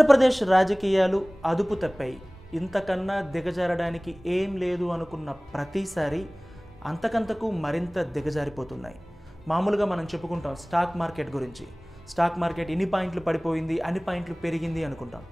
ఆంధ్రప్రదేశ్ రాజకీయాలు అదుపు తప్పాయి. ఇంతకన్నా దిగజారడానికి ఏం లేదు అనుకున్న ప్రతిసారి అంతకంతకు మరింత దిగజారిపోతున్నాయి. మామూలుగా మనం చెప్పుకుంటాం స్టాక్ మార్కెట్ గురించి. స్టాక్ మార్కెట్ ఇన్ని పాయింట్లు పడిపోయింది అన్ని పాయింట్లు పెరిగింది అనుకుంటాం.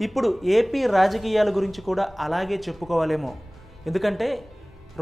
ఇప్పుడు ఏపీ రాజకీయాల గురించి కూడా అలాగే చెప్పుకోవాలేమో. ఎందుకంటే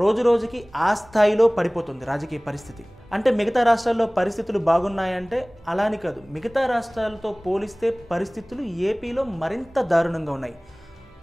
రోజు రోజుకి ఆ స్థాయిలో పడిపోతుంది రాజకీయ పరిస్థితి. అంటే మిగతా రాష్ట్రాల్లో పరిస్థితులు బాగున్నాయంటే అలాని కాదు. మిగతా రాష్ట్రాలతో పోలిస్తే పరిస్థితులు ఏపీలో మరింత దారుణంగా ఉన్నాయి.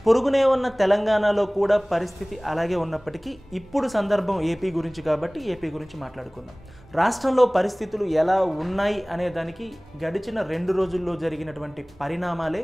పొరుగునే ఉన్న తెలంగాణలో కూడా పరిస్థితి అలాగే ఉన్నప్పటికీ ఇప్పుడు సందర్భం ఏపీ గురించి కాబట్టి ఏపీ గురించి మాట్లాడుకుందాం. రాష్ట్రంలో పరిస్థితులు ఎలా ఉన్నాయి అనే దానికి గడిచిన రెండు రోజుల్లో జరిగినటువంటి పరిణామాలే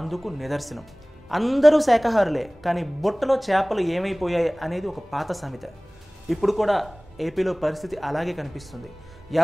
అందుకు నిదర్శనం. అందరూ శాఖాహారులే కానీ బుట్టలో చేపలు ఏమైపోయాయి అనేది ఒక పాత సామెత. ఇప్పుడు కూడా ఏపీలో పరిస్థితి అలాగే కనిపిస్తుంది.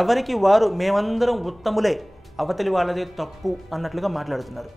ఎవరికి వారు మేమందరం ఉత్తములే అవతలి వాళ్ళదే తప్పు అన్నట్లుగా మాట్లాడుతున్నారు.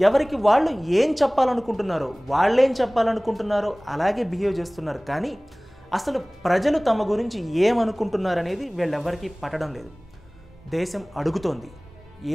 ఎవరికి వాళ్ళు ఏం చెప్పాలనుకుంటున్నారో వాళ్ళేం చెప్పాలనుకుంటున్నారో అలాగే బిహేవ్ చేస్తున్నారు. కానీ అసలు ప్రజలు తమ గురించి ఏమనుకుంటున్నారనేది వీళ్ళెవ్వరికీ పట్టడం లేదు. దేశం అడుగుతోంది.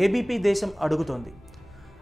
ఏబీపీ దేశం అడుగుతోంది.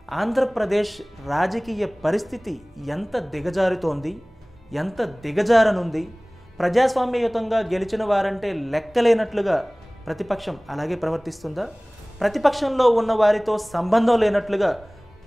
ఆంధ్రప్రదేశ్ రాజకీయ పరిస్థితి ఎంత దిగజారుతోంది ఎంత దిగజారనుంది ప్రజాస్వామ్యయుతంగా గెలిచిన వారంటే లెక్కలేనట్లుగా ప్రతిపక్షం అలాగే ప్రవర్తిస్తుందా? ప్రతిపక్షంలో ఉన్న వారితో సంబంధం లేనట్లుగా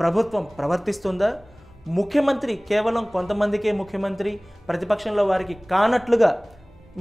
ప్రభుత్వం ప్రవర్తిస్తుందా? ముఖ్యమంత్రి కేవలం కొంతమందికే ముఖ్యమంత్రి ప్రతిపక్షంలో వారికి కానట్లుగా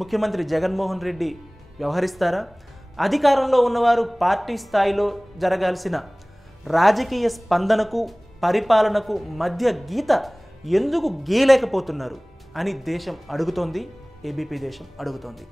ముఖ్యమంత్రి జగన్మోహన్ రెడ్డి వ్యవహరిస్తారా? అధికారంలో ఉన్నవారు పార్టీ స్థాయిలో జరగాల్సిన రాజకీయ స్పందనకు పరిపాలనకు మధ్య గీత ఎందుకు గీయలేకపోతున్నారు అని దేశం అడుగుతోంది ఏబీపీ దేశం అడుగుతోంది.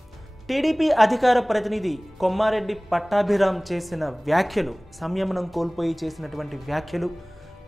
టీడీపీ అధికార ప్రతినిధి కొమ్మారెడ్డి పట్టాభిరామ్ చేసిన వ్యాఖ్యలు సంయమనం కోల్పోయి చేసినటువంటి వ్యాఖ్యలు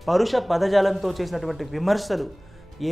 పరుష పదజాలంతో చేసినటువంటి విమర్శలు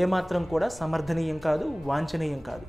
ఏమాత్రం కూడా సమర్థనీయం కాదు వాంఛనీయం కాదు.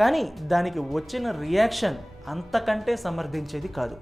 కానీ దానికి వచ్చిన రియాక్షన్ అంతకంటే సమర్థించేది కాదు.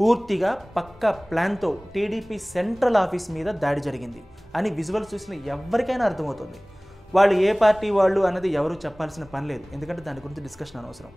పూర్తిగా పక్క ప్లాన్తో టీడీపీ సెంట్రల్ ఆఫీస్ మీద దాడి జరిగింది అని విజువల్ చూసిన ఎవరికైనా అర్థమవుతుంది. వాళ్ళు ఏ పార్టీ వాళ్ళు అన్నది ఎవరు చెప్పాల్సిన పని లేదు. ఎందుకంటే దాని గురించి డిస్కషన్ అనవసరం.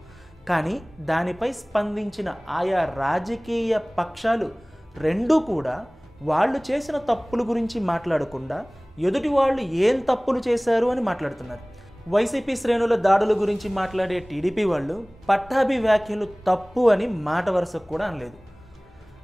కానీ దానిపై స్పందించిన ఆయా రాజకీయ పక్షాలు రెండూ కూడా వాళ్ళు చేసిన తప్పుల గురించి మాట్లాడకుండా ఎదుటి వాళ్ళు ఏం తప్పులు చేశారు అని మాట్లాడుతున్నారు. వైసీపీ శ్రేణుల దాడుల గురించి మాట్లాడే టీడీపీ వాళ్ళు పట్టాభి వ్యాఖ్యలు తప్పు అని మాట వరుసకు కూడా అనలేదు.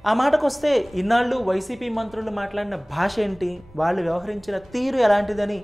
ఆ మాటకొస్తే ఇన్నాళ్ళు వైసీపీ మంత్రులు మాట్లాడిన భాష ఏంటి? వాళ్ళు వ్యవహరించిన తీరు ఎలాంటిదని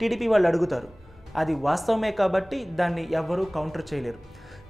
టీడీపీ వాళ్ళు అడుగుతారు. అది వాస్తవమే కాబట్టి దాన్ని ఎవ్వరూ కౌంటర్ చేయలేరు.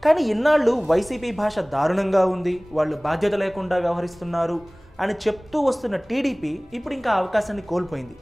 కానీ ఇన్నాళ్ళు వైసీపీ భాష దారుణంగా ఉంది. వాళ్ళు బాధ్యత లేకుండా వ్యవహరిస్తున్నారు అని చెప్తూ వస్తున్న టీడీపీ ఇప్పుడు ఇంకా అవకాశాన్ని కోల్పోయింది.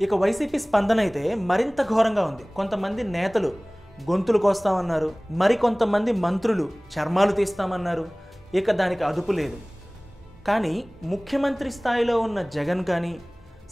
ఇక వైసీపీ స్పందన అయితే మరింత ఘోరంగా ఉంది. కొంతమంది నేతలు గొంతులు కోస్తామన్నారు. మరికొంతమంది మంత్రులు చర్మాలు తీస్తామన్నారు. ఇక దానికి అదుపు లేదు. కానీ ముఖ్యమంత్రి స్థాయిలో ఉన్న జగన్ కానీ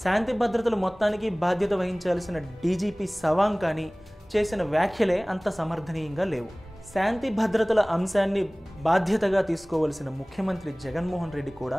శాంతి భద్రతలు మొత్తానికి బాధ్యత వహించాల్సిన డీజీపీ సవాంగ్ కానీ చేసిన వ్యాఖ్యలే అంత సమర్థనీయంగా లేవు. శాంతి భద్రతల అంశాన్ని బాధ్యతగా తీసుకోవలసిన ముఖ్యమంత్రి జగన్మోహన్ రెడ్డి కూడా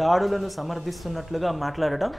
దాడులను సమర్థిస్తున్నట్లుగా మాట్లాడటం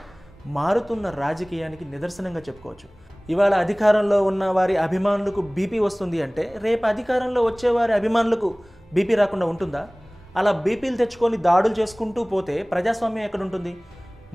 మారుతున్న రాజకీయానికి నిదర్శనంగా చెప్పుకోవచ్చు. ఇవాళ అధికారంలో ఉన్న వారి అభిమానులకు బీపీ వస్తుంది అంటే రేపు అధికారంలో వచ్చే వారి అభిమానులకు బీపీ రాకుండా ఉంటుందా? అలా బీపీలు తెచ్చుకొని దాడులు చేసుకుంటూ పోతే ప్రజాస్వామ్యం ఎక్కడ ఉంటుంది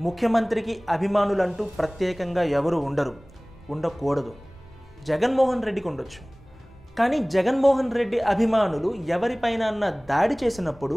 ముఖ్యమంత్రికి అభిమానులంటూ ప్రత్యేకంగా ఎవరు ఉండరు ఉండకూడదు. జగన్మోహన్ రెడ్డికి ఉండొచ్చు. కానీ జగన్మోహన్ రెడ్డి అభిమానులు ఎవరిపైన అన్న దాడి చేసినప్పుడు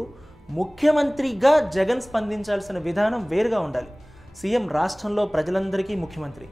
ముఖ్యమంత్రిగా జగన్ స్పందించాల్సిన విధానం వేరుగా ఉండాలి. సీఎం రాష్ట్రంలో ప్రజలందరికీ ముఖ్యమంత్రి.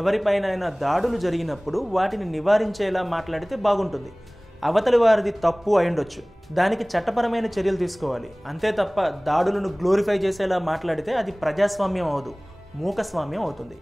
ఎవరిపైనైనా దాడులు జరిగినప్పుడు వాటిని నివారించేలా మాట్లాడితే బాగుంటుంది. అవతలి వారిది తప్పు అయిండొచ్చు దానికి చట్టపరమైన చర్యలు తీసుకోవాలి. అంతే తప్ప దాడులను గ్లోరిఫై చేసేలా మాట్లాడితే అది ప్రజాస్వామ్యం అవదు మూకస్వామ్యం అవుతుంది.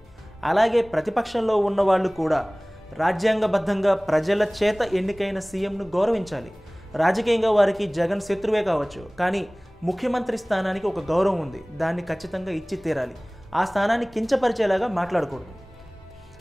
అలాగే ప్రతిపక్షంలో ఉన్న వాళ్ళు కూడా రాజ్యాంగబద్ధంగా ప్రజల చేత ఎన్నికైన సీఎంను గౌరవించాలి. రాజకీయంగా వారికి జగన్ శత్రువే కావచ్చు కానీ ముఖ్యమంత్రి స్థానానికి ఒక గౌరవం ఉంది. దాన్ని ఖచ్చితంగా ఇచ్చి తీరాలి. ఆ స్థానాన్ని కించపరిచేలాగా మాట్లాడకూడదు.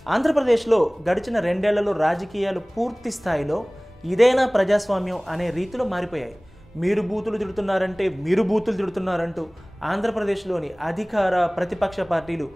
ఆంధ్రప్రదేశ్లో గడిచిన రెండేళ్ళలో రాజకీయాలు పూర్తి స్థాయిలో ఇదేనా ప్రజాస్వామ్యం అనే రీతిలో మారిపోయాయి. మీరు బూతులు తిడుతున్నారంటే మీరు బూతులు తిడుతున్నారంటూ ఆంధ్రప్రదేశ్లోని అధికార ప్రతిపక్ష పార్టీలు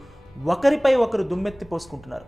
ఒకరిపై ఒకరు దుమ్మెత్తి పోసుకుంటున్నారు.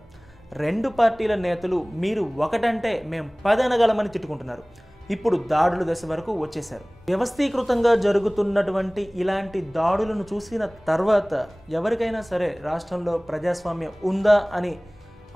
రెండు పార్టీల నేతలు మీరు ఒకటంటే మేము పదనగలమని తిట్టుకుంటున్నారు. ఇప్పుడు దాడుల దశ వరకు వచ్చేశారు. వ్యవస్థీకృతంగా జరుగుతున్నటువంటి ఇలాంటి దాడులను చూసిన తర్వాత ఎవరికైనా సరే రాష్ట్రంలో ప్రజాస్వామ్యం ఉందా అని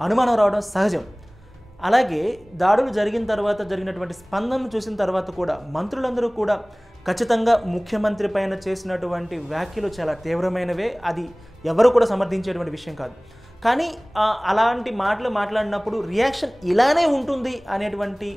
అనుమానం రావడం సహజం. అలాగే దాడులు జరిగిన తర్వాత జరిగినటువంటి స్పందనను చూసిన తర్వాత కూడా మంత్రులందరూ కూడా ఖచ్చితంగా ముఖ్యమంత్రి పైన చేసినటువంటి వ్యాఖ్యలు చాలా తీవ్రమైనవే. అది ఎవరు కూడా సమర్థించేటువంటి విషయం కాదు. కానీ అలాంటి మాటలు మాట్లాడినప్పుడు రియాక్షన్ ఇలానే ఉంటుంది అనేటువంటి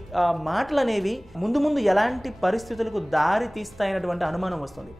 మాటలు అనేవి ముందు ముందు ఎలాంటి పరిస్థితులకు దారి తీస్తాయనేటువంటి అనుమానం వస్తుంది.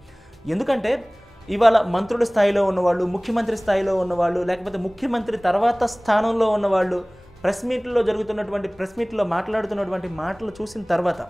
ఎందుకంటే ఇవాళ మంత్రుల స్థాయిలో ఉన్నవాళ్ళు ముఖ్యమంత్రి స్థాయిలో ఉన్నవాళ్ళు లేకపోతే ముఖ్యమంత్రి తర్వాత స్థానంలో ఉన్నవాళ్ళు ప్రెస్ మీట్లో జరుగుతున్నటువంటి ప్రెస్ మీట్లో మాట్లాడుతున్నటువంటి మాటలు చూసిన తర్వాత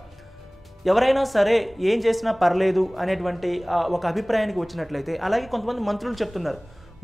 ఎవరైనా సరే ఏం చేసినా పర్లేదు అనేటువంటి ఒక అభిప్రాయానికి వచ్చినట్లయితే అలాగే కొంతమంది మంత్రులు చెప్తున్నారు.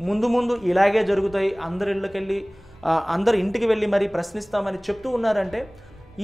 ముందు ముందు ఇలాగే జరుగుతాయి అందరి ఇళ్ళకెళ్ళి అందరు అందరి ఇంటికి వెళ్ళి మరీ ప్రశ్నిస్తామని చెప్తూ ఉన్నారంటే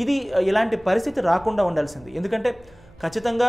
ఇది ఇలాంటి పరిస్థితి రాకుండా ఉండాల్సింది. ఎందుకంటే ఖచ్చితంగా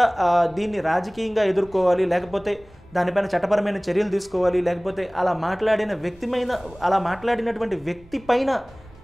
దీన్ని రాజకీయంగా ఎదుర్కోవాలి లేకపోతే దానిపైన చట్టపరమైన చర్యలు తీసుకోవాలి లేకపోతే అలా మాట్లాడిన వ్యక్తి మీద అలా మాట్లాడినటువంటి వ్యక్తి పైన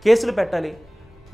కేసులు పెట్టాలి.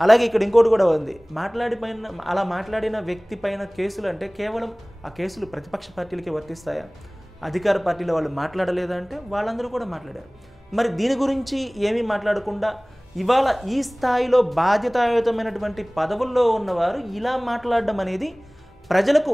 అలాగే ఇక్కడ ఇంకోటి కూడా ఉంది. మాట్లాడిపోయిన అలా మాట్లాడిన వ్యక్తి పైన కేసులు అంటే కేవలం ఆ కేసులు ప్రతిపక్ష పార్టీలకే వర్తిస్తాయా? అధికార పార్టీలో వాళ్ళు మాట్లాడలేదంటే వాళ్ళందరూ కూడా మాట్లాడారు. మరి దీని గురించి ఏమీ మాట్లాడకుండా ఇవాళ ఈ స్థాయిలో బాధ్యతాయుతమైనటువంటి పదవుల్లో ఉన్నవారు ఇలా మాట్లాడడం అనేది ప్రజలకు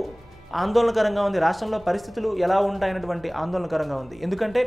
ఆందోళనకరంగా ఉంది. రాష్ట్రంలో పరిస్థితులు ఎలా ఉంటాయన్నటువంటి ఆందోళనకరంగా ఉంది. ఎందుకంటే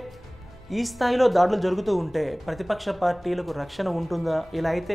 ఈ స్థాయిలో దాడులు జరుగుతూ ఉంటే ప్రతిపక్ష పార్టీలకు రక్షణ ఉంటుందా? ఇలా అయితే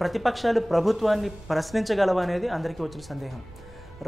ప్రతిపక్షాలు ప్రభుత్వాన్ని ప్రశ్నించగలవా అనేది అందరికీ వచ్చిన సందేహం.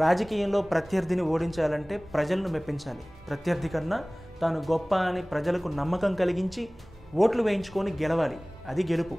రాజకీయంలో ప్రత్యర్థిని ఓడించాలంటే ప్రజలను మెప్పించాలి. ప్రత్యర్థి కన్నా తాను గొప్ప అని ప్రజలకు నమ్మకం కలిగించి ఓట్లు వేయించుకొని గెలవాలి. అది గెలుపు.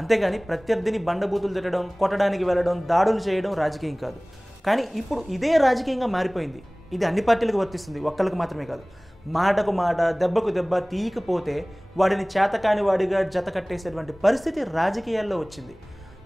అంతేగాని ప్రత్యర్థిని బండబూతులు తిట్టడం కొట్టడానికి వెళ్ళడం దాడులు చేయడం రాజకీయం కాదు. కానీ ఇప్పుడు ఇదే రాజకీయంగా మారిపోయింది. ఇది అన్ని పార్టీలకు వర్తిస్తుంది. ఒక్కళ్ళకి మాత్రమే కాదు. మాటకు మాట దెబ్బకు దెబ్బ తీయకపోతే వాడిని చేతకాని వాడిగా జత కట్టేసేటువంటి పరిస్థితి రాజకీయాల్లో వచ్చింది.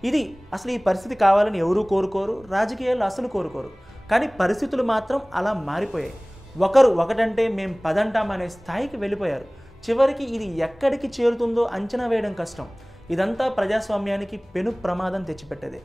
ఇది అసలు ఈ పరిస్థితి కావాలని ఎవరూ కోరుకోరు రాజకీయాల్లో అసలు కోరుకోరు. కానీ పరిస్థితులు మాత్రం అలా మారిపోయాయి. ఒకరు ఒకటంటే మేం పదంటాం అనే స్థాయికి వెళ్ళిపోయారు. చివరికి ఇది ఎక్కడికి చేరుతుందో అంచనా వేయడం కష్టం. ఇదంతా ప్రజాస్వామ్యానికి పెను ప్రమాదం తెచ్చిపెట్టేది.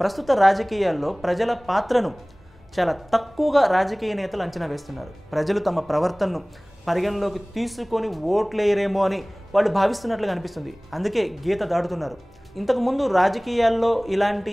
ప్రస్తుత రాజకీయాల్లో ప్రజల పాత్రను చాలా తక్కువగా రాజకీయ నేతలు అంచనా వేస్తున్నారు. ప్రజలు తమ ప్రవర్తనను పరిగణలోకి తీసుకొని ఓట్లేయరేమో అని వాళ్ళు భావిస్తున్నట్లుగా అనిపిస్తుంది. అందుకే గీత దాడుతున్నారు. ఇంతకుముందు రాజకీయాల్లో ఇలాంటి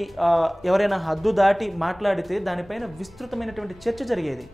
ఎవరైనా హద్దు దాటి మాట్లాడితే దానిపైన విస్తృతమైనటువంటి చర్చ జరిగేది.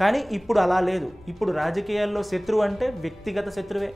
కానీ ఇప్పుడు అలా లేదు. ఇప్పుడు రాజకీయాల్లో శత్రువు అంటే వ్యక్తిగత శత్రువే.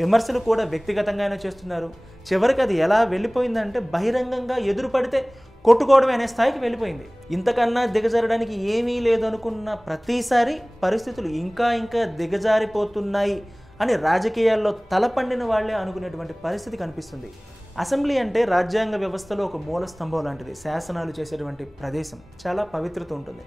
విమర్శలు కూడా వ్యక్తిగతంగానే చేస్తున్నారు. చివరికి అది ఎలా వెళ్ళిపోయిందంటే బహిరంగంగా ఎదురుపడితే కొట్టుకోవడమే అనే స్థాయికి వెళ్ళిపోయింది. ఇంతకన్నా దిగజారడానికి ఏమీ లేదు అనుకున్న ప్రతిసారి పరిస్థితులు ఇంకా ఇంకా దిగజారిపోతున్నాయి అని రాజకీయాల్లో తలపండిన వాళ్ళే అనుకునేటువంటి పరిస్థితి కనిపిస్తుంది. అసెంబ్లీ అంటే రాజ్యాంగ వ్యవస్థలో ఒక మూల స్తంభం లాంటిది. శాసనాలు చేసేటువంటి ప్రదేశం. చాలా పవిత్రత ఉంటుంది.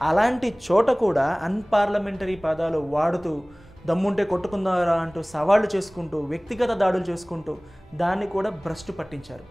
అలాంటి చోట కూడా అన్పార్లమెంటరీ పదాలు వాడుతూ దమ్ముంటే కొట్టుకుందారా అంటూ సవాళ్ళు చేసుకుంటూ వ్యక్తిగత దాడులు చేసుకుంటూ దాన్ని కూడా భ్రష్టు పట్టించారు.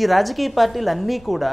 ఈ రాజకీయ పార్టీలు అన్నీ కూడా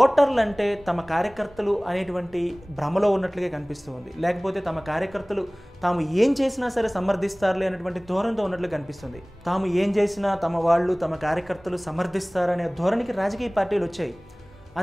ఓటర్లు అంటే తమ కార్యకర్తలు అనేటువంటి భ్రమలో ఉన్నట్లుగా కనిపిస్తూ ఉంది. లేకపోతే తమ కార్యకర్తలు తాము ఏం చేసినా సరే సమర్థిస్తారులే అనేటువంటి ధోరణితో ఉన్నట్లు కనిపిస్తుంది. తాము ఏం చేసినా తమ వాళ్ళు తమ కార్యకర్తలు సమర్థిస్తారనే ధోరణికి రాజకీయ పార్టీలు వచ్చాయి.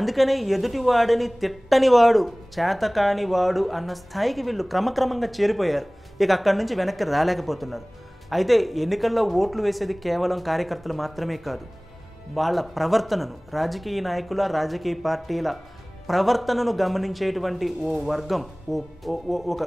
అందుకనే ఎదుటివాడిని తిట్టని వాడు చేతకాని వాడు అన్న స్థాయికి వీళ్ళు క్రమక్రమంగా చేరిపోయారు. ఇక అక్కడి నుంచి వెనక్కి రాలేకపోతున్నారు. అయితే ఎన్నికల్లో ఓట్లు వేసేది కేవలం కార్యకర్తలు మాత్రమే కాదు. వాళ్ళ ప్రవర్తనను రాజకీయ నాయకుల రాజకీయ పార్టీల ప్రవర్తనను గమనించేటువంటి ఓ వర్గం ఓ ఒక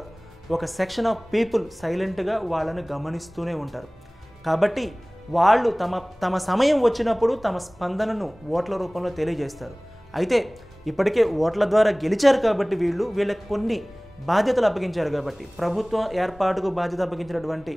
ఒక సెక్షన్ ఆఫ్ పీపుల్ సైలెంట్గా వాళ్ళని గమనిస్తూనే ఉంటారు. కాబట్టి వాళ్ళు తమ తమ సమయం వచ్చినప్పుడు తమ స్పందనను ఓట్ల రూపంలో తెలియజేస్తారు. అయితే ఇప్పటికే ఓట్ల ద్వారా గెలిచారు కాబట్టి వీళ్ళు వీళ్ళకి కొన్ని బాధ్యతలు అప్పగించారు కాబట్టి ప్రభుత్వం ఏర్పాటుకు బాధ్యత అప్పగించినటువంటి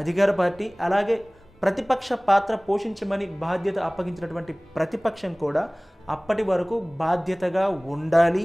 అధికార పార్టీ అలాగే ప్రతిపక్ష పాత్ర పోషించమని బాధ్యత అప్పగించినటువంటి ప్రతిపక్షం కూడా అప్పటి వరకు బాధ్యతగా ఉండాలి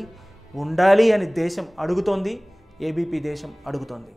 ఉండాలి అని దేశం అడుగుతోంది ఏబీపీ దేశం అడుగుతోంది.